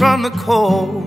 the cold.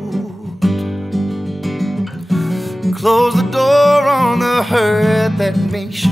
Close the door on the hurt that makes you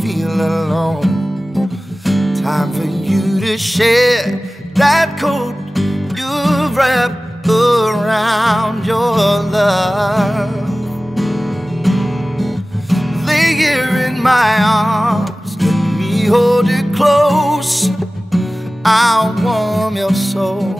feel alone. Time for you to share that coat you've wrapped around your love. Lay here in my arms, let me hold you close. I'll warm your soul.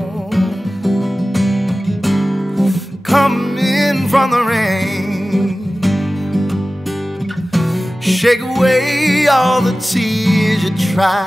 Shake away all the tears you try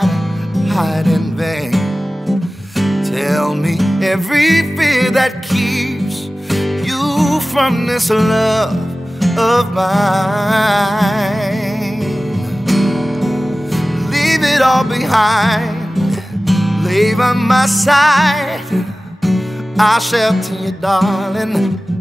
to hide in vain. Tell me every fear that keeps you from this love of mine. Leave it all behind lay by my side. I'll shelter you, darling.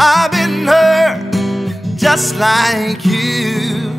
I've been hurt just like you.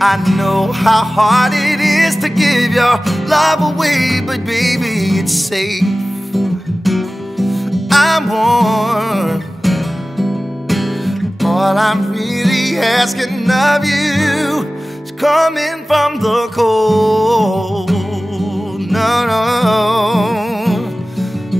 I know how hard it is to give your love away, but baby, it's safe. I'm warm. All I'm really asking of you is coming from the cold. No, no,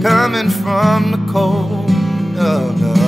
coming from the cold. No, no.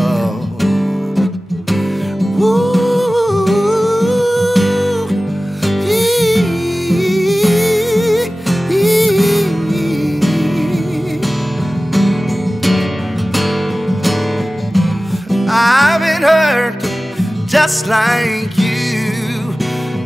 Just like you.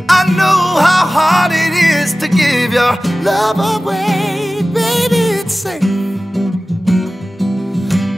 I know how hard it is to give your love away, baby. It's safe.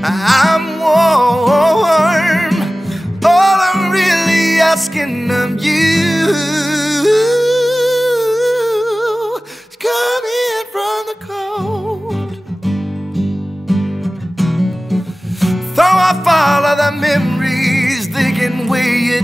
I'm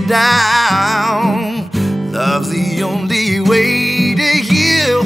down. Love's the only way to heal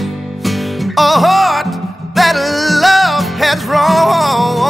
a heart that love has wronged.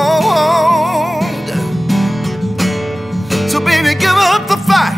So, baby, give up the fight,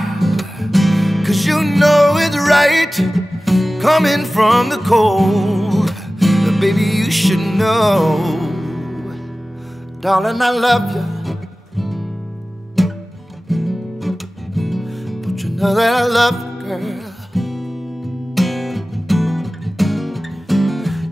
cause you know it's right coming from the cold. But, baby, you should know, darling, I love you. Know that I love you, girl.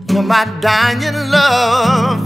You're my dying love.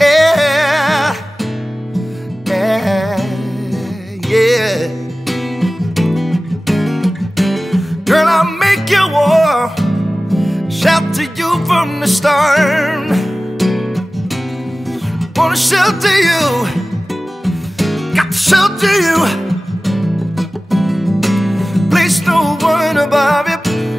Yeah. Yeah. Yeah. Girl, I'll make you warm. Shelter you from the storm. Wanna shelter you. Got to shelter you.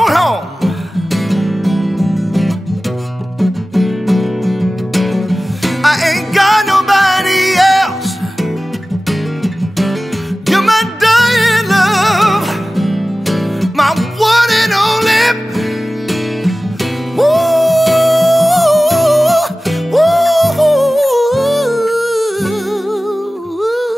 on home.